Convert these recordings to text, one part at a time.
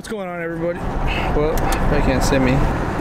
What's going on, everybody? Well, I can't see me.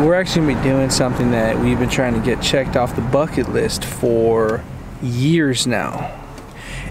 We're actually gonna be doing something that we've been trying to get checked off the bucket list for years now.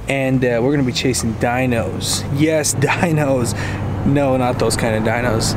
And uh, we're gonna be chasing dinos. Yes, dinos. No, not those kind of dinos.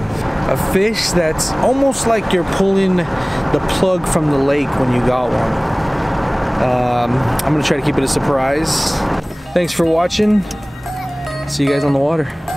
A fish that's almost like you're pulling the plug from the lake when you got one. Um, I'm gonna try to keep it a surprise. Thanks for watching. See you guys on the water.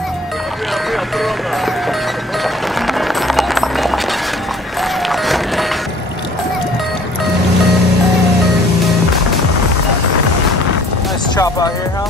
Nice chop out here, huh?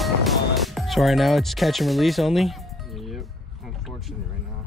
So right now it's catch and release only. Yep, unfortunately right now.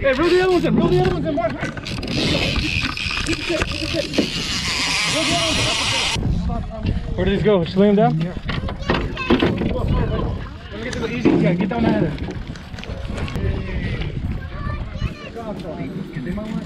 Hey, reel the other ones in, reel the other ones in, Where did these go? Just lay them down? Yeah. Let me get to the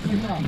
easy guy.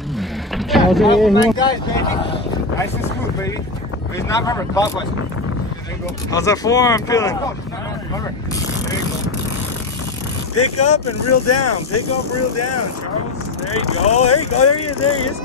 Get down there. Nice guys, baby. Nice and smooth, baby. It's not remember clockwise. There you go. How's that forearm feeling? Remember. There you go. Pick up and reel down. Pick up, reel down, Charles. There you go. There you go. There he is. There he is.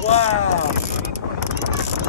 Wow.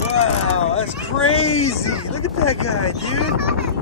Wow. That's crazy. Look at that guy, dude.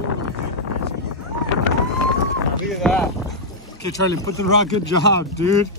Look at that. Okay, Charlie, put the rock. Good job, dude.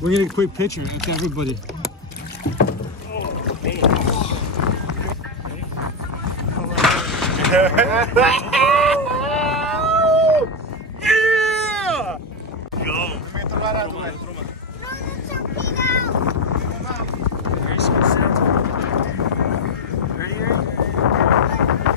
We're getting a quick picture. That's everybody. yeah! Go.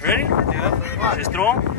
Ready? Yeah. Just throw him?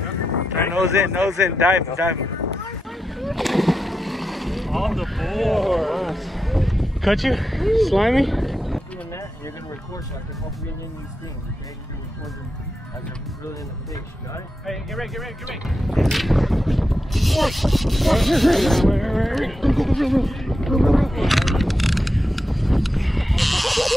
Nose in, nose in, dive, dive. On the board. Cut you? Slimy? doing that, you're gonna record so I can help bring in these things, okay? You're recording as you're reeling the fish, got it? Hey, get ready, get ready, get ready.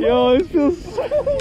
Yo, this feels so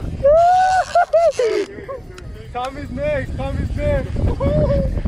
Tommy's next. Tommy's next.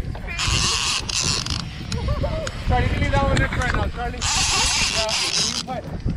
Charlie, you leave that one right now, Charlie. Yeah,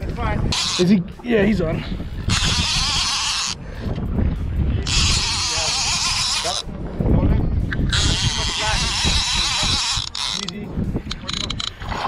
it's fine. Is he? Yeah, he's on.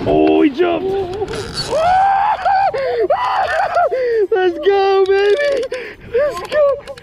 Oh, he jumped! Let's go, baby! Let's go!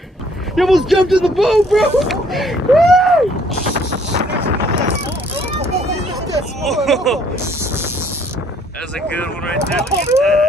He almost jumped in the boat, bro! That's a good one right there. Look at that.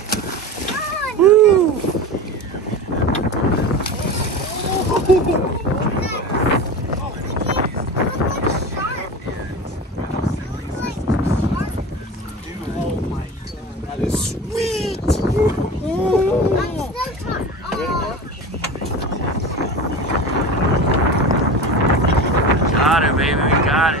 Got it, baby. We got it.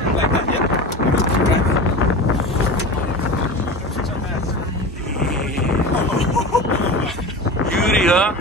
Beauty, huh?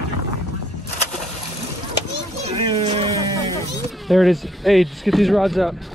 There it is. Hey, just get these rods out. He's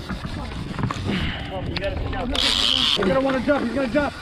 gonna want to jump. He's gonna jump.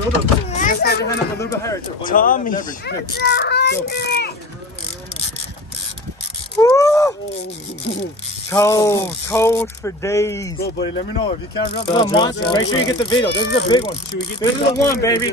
Hold up. You guys have your hand up a little bit higher. Tommy. Toad, toad for days. Go, buddy. Let me know if you can't reel This is monster. Make sure you get the video. This is a big one. Should we get this is the one, baby.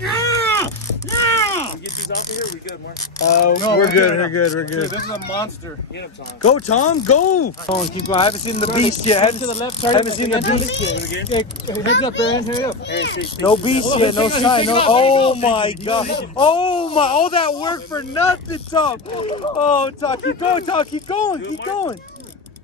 Yeah! Yeah! Get these off of here, we good, Mark? Uh, No, we're we're good, good. we're good, we're Dude, good. this is a monster. Get him, Tom. Go, Tom, go! Come on, keep going. I haven't seen the beast yet. I haven't, To the left, I haven't seen the beast yet. Hey, heads up, Aaron. Hurry up. Hey, shake, No beast yet, no sign. No. Oh he's taking it my god. Oh my, all that work for nothing, Tom. Oh, Tom, keep going, Tom, keep going, keep going.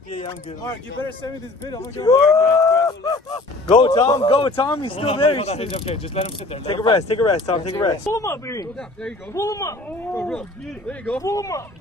Yeah, yeah, I'm good. Mark, you better send me this video. I'm gonna get Go, Tom. Go, Tom. He's still there. Hold on, hold on. Okay, just let him sit there. Let Take a him rest. Take a rest, Tom. Take a rest. Pull him up, baby. There you go. Pull him up. Oh, There you go. Pull him up.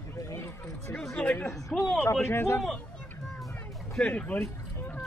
Pull him up, buddy. Pull him up. Okay, buddy.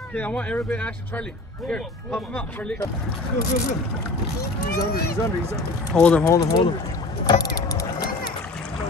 okay. I want everybody to action Charlie. Here, Pull him up, pop him up, Charlie. Go, go, go. He's under. He's under. He's under. Hold him, hold him, hold him.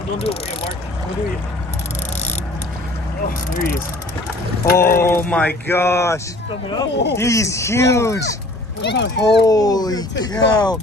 Don't do it Mark. Don't do it yet. There he is. Oh my gosh. He's huge. Holy cow.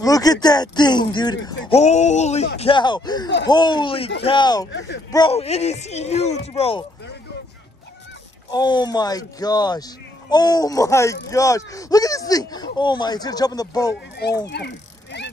Look at that thing, dude. Holy cow. Holy cow. Bro, it is huge, bro. Oh my gosh. Oh my gosh. Look at this thing. Oh my, he's gonna jump in the boat. Oh my,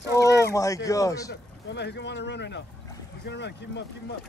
oh my gosh. He's gonna run right now. He's gonna run. Keep him up. Keep him up.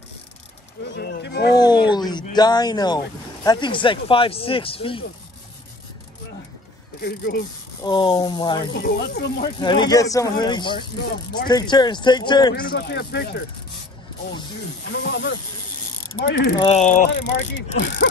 Keep. Holy dino. That thing's like five, six feet. There he goes. Oh my. What's? Let me get some. Let me, take turns, take oh, We're gonna turns. go take a picture. Oh, dude. I'm gonna, I'm gonna. Marky. Oh. Got it, Marky.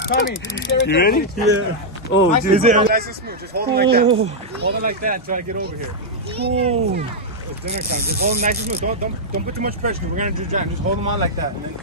Tommy, you stay right You there, ready? Yeah. Oh, Nice dude. Nice and smooth. Just hold him like that. Oh. Hold him like that and try to get over here. Oh. It's dinner time. Just hold him nice and smooth. Don't, don't, don't put too much pressure. We're gonna do jam. Just hold him on like that. And then,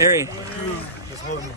Ari, just hold him.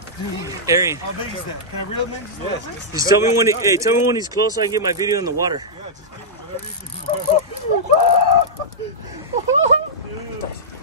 Ari, How big is that? Can I reel him in? Yes. Just, Just tell me when. He, hey, tell me when he's close so I can get my video in the water. Yeah, just keep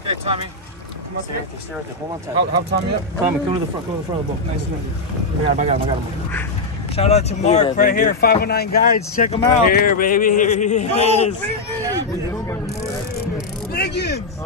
Okay, Tommy. Come up here. Stay right there. Hold on tight. Help, help Tommy up. Tommy, come to the front. Come to the front of the boat. Nice and easy. I got him. I got him. I got him. Shout out to Mark Mark right right here, here, 509 Guides. Check him out. Here, baby. Here he is. Biggins!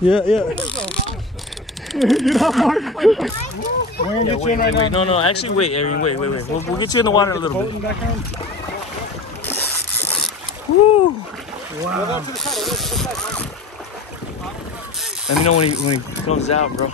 Yeah, yeah. We're gonna get you in right now. Wait, no, no. Actually, wait, Aaron. Wait, wait, wait. We'll, we'll get you in the water in a little bit. the background. Let me know when he when he comes out, bro.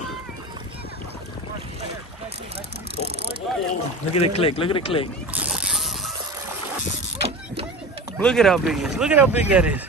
Look at the click. Look at the click. Look at how big it is. Look at how big that is.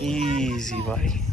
Easy, buddy.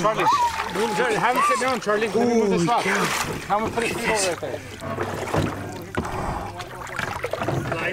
Charlie, Charlie, have him sit down, Charlie. Let me move this rock. Have him put his feet over right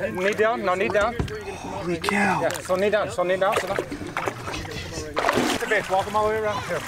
there. Knee down, no, knee down. Holy cow. Yeah, so knee down, so knee down, so down. The base, walk him all the way around. Here.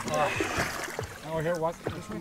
Now we're here, walk this way.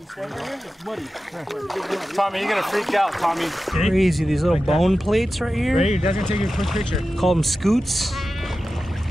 Tommy, you're gonna freak out, Tommy. crazy. These little bone plates right here. Ready? That's gonna take you a quick picture. Call them scutes.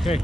Okay.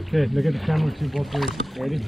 Okay, look at the camera too, both ways. Ready?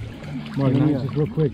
Mark, nice, just real quick.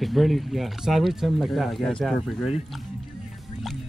It's barely, yeah, sideways, to him like that. Yeah, like that. Ready?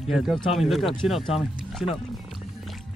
Yeah, Look up, Tommy, look up. Chin up, Tommy. Chin up.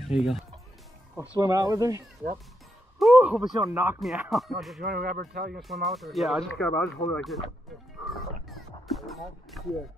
There you go. I'll swim out with it. Yep. Whew, hope she don't knock me out. No, just you want to grab her tail, you gonna swim out with her? Yeah, I just got. I'll just hold it like this.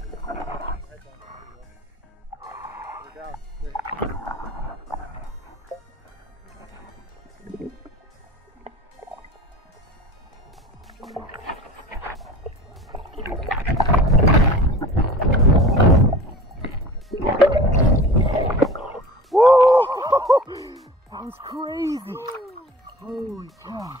That was crazy. Holy cow.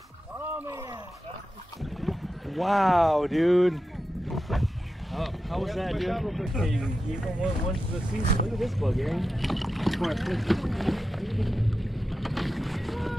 Wow, dude. How, how was that, dude? Hey, you gave him one, one for the season. Look at this bug, Aaron.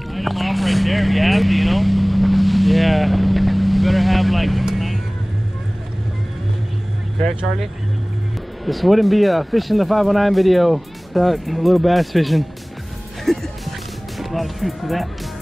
Line him off right there. You have to, you know? Yeah. You better have like nine. Okay, Charlie? This wouldn't be a fishing the 509 video without a little bass fishing. A lot of truth to that.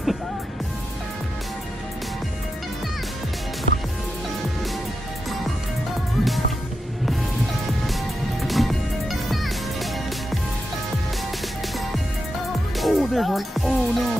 Oh no.